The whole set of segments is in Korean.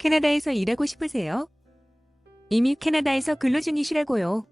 캐나다에서 일하고 싶으세요? 이미 캐나다에서 근로 중이시라고요.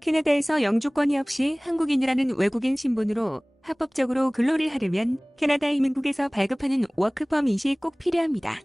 캐나다에서 영주권이 없이 한국인이라는 외국인 신분으로 합법적으로 근로를 하려면 캐나다 이민국에서 발급하는 워크퍼밋이 꼭 필요합니다.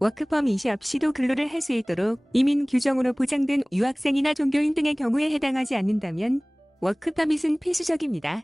워크퍼밋이 없이도 근로를 할 수 있도록 이민 규정으로 보장된 유학생이나 종교인 등의 경우에 해당하지 않는다면 워크퍼밋은 필수적입니다.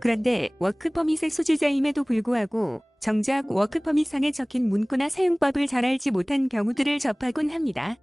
그런데 워크퍼밋의 소지자임에도 불구하고 정작 워크퍼밋상에 적힌 문구나 사용법을 잘 알지 못한 경우들을 접하곤 합니다.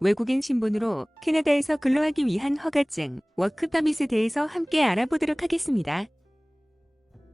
외국인 신분으로 캐나다에서 근로하기 위한 허가증, 워크퍼밋에 대해서 함께 알아보도록 하겠습니다.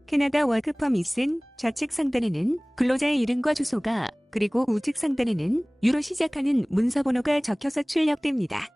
캐나다 워크퍼밋은 좌측 상단에는 근로자의 이름과 주소가 그리고 우측 상단에는 유로 시작하는 문서 번호가 적혀서 출력됩니다.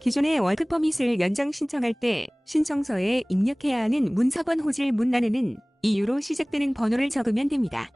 기존의 워크퍼밋을 연장 신청할 때 신청서에 입력해야 하는 문서번 호질 문란에는 이유로 시작되는 번호를 적으면 됩니다.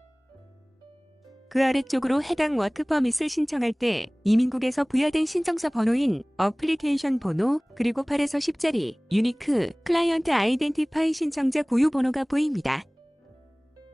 그 아래쪽으로 해당 워크 퍼밋을 신청할 때 이민국에서 부여된 신청서 번호인 어플리케이션 번호 그리고 8에서 10자리 유니크 클라이언트 아이덴티파이 신청자 고유 번호가 보입니다.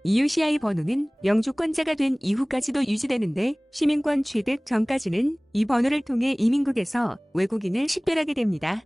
EUCI 번호는 영주권자가 된 이후까지도 유지되는데 시민권 취득 전까지는 이 번호를 통해 이민국에서 외국인을 식별하게 됩니다.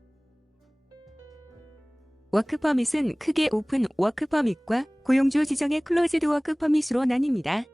워크퍼밋은 크게 오픈 워크퍼밋과 고용주 지정의 클로즈드 워크퍼밋으로 나뉩니다.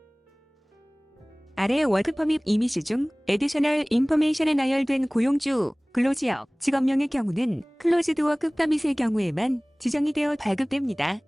아래 워크퍼밋 이미지 중 에디셔널 인포메이션에 나열된 고용주, 근로지역, 직업명의 경우는 클로즈드 워크퍼밋의 경우에만 지정이 되어 발급됩니다.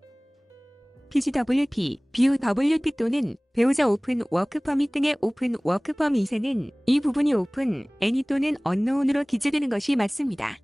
PGWP, BUWP 또는 배우자 오픈 워크퍼밋 등의 오픈 워크퍼밋에는 이 부분이 오픈, 애니 또는 언노운으로 기재되는 것이 맞습니다.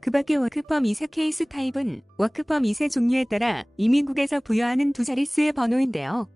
그 밖의 워크퍼밋의 케이스 타입은 워크퍼밋의 종류에 따라 이민국에서 부여하는 두 자릿수의 번호인데요.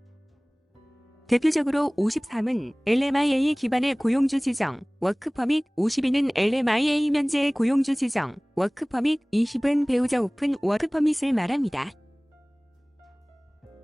대표적으로 53은 LMIA 기반의 고용주 지정, 워크퍼밋 52는 LMIA 면제의 고용주 지정, 워크퍼밋 20은 배우자 오픈 워크퍼밋을 말합니다.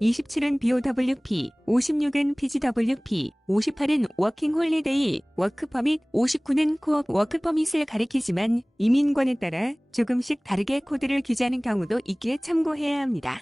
27은 BOWP, 56은 PGWP, 58은 워킹 홀리데이, 워크퍼밋, 59는 코업 워크퍼밋을 가리키지만 이민권에 따라 조금씩 다르게 코드를 규제하는 경우도 있기에 참고해야 합니다.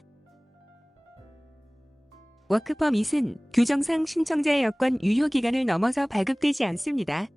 워크퍼밋은 규정상 신청자의 여권 유효 기간을 넘어서 발급되지 않습니다.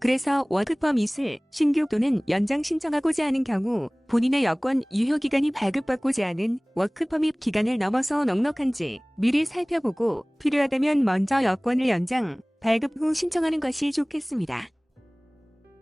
그래서 워크퍼밋을 신규 또는 연장 신청하고자 하는 경우 본인의 여권 유효 기간이 발급받고자 하는 워크퍼밋 기간을 넘어서 넉넉한지 미리 살펴보고 필요하다면 먼저 여권을 연장, 발급 후 신청하는 것이 좋겠습니다.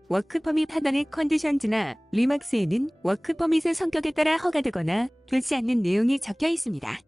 워크퍼밋 하단의 컨디션즈나 리막스에는 워크퍼밋의 성격에 따라 허가되거나 되지 않는 내용이 적혀 있습니다.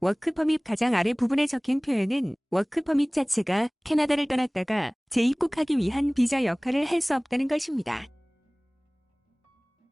워크퍼밋 가장 아래 부분에 적힌 표현은 워크퍼밋 자체가 캐나다를 떠났다가 재입국하기 위한 비자 역할을 할 수 없다는 것입니다.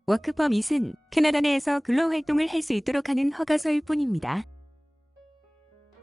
워크퍼밋은 캐나다 내에서 근로활동을 할 수 있도록 하는 허가서일 뿐입니다.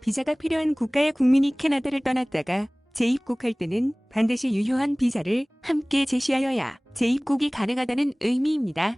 비자가 필요한 국가의 국민이 캐나다를 떠났다가 재입국할 때는 반드시 유효한 비자를 함께 제시하여야 재입국이 가능하다는 의미입니다.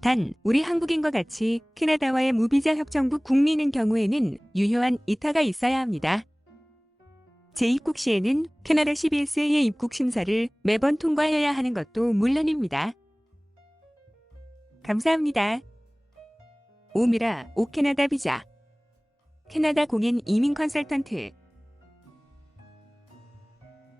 단, 우리 한국인과 같이 캐나다와의 무비자 협정부 국민인 경우에는 유효한 이타가 있어야 합니다. 재입국 시에는 캐나다 CBS의 입국 심사를 매번 통과해야 하는 것도 물론입니다. 감사합니다. 오미라 오캐나다 비자 캐나다 공인 이민 컨설턴트